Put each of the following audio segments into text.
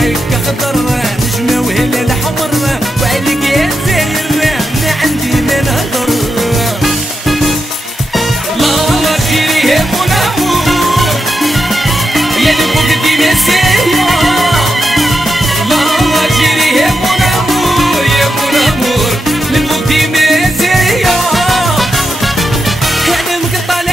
عينيك خضر نجمة وهلال حمر. وعليك يا زاير ما عندي ما نهضر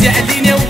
عزيزة علينا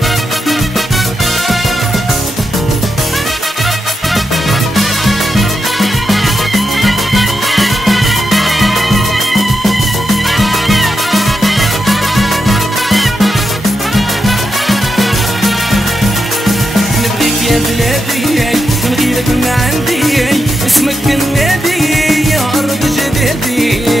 see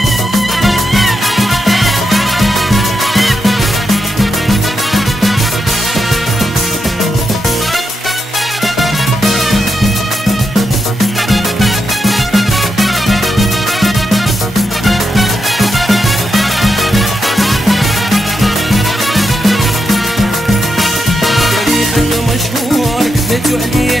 you and me.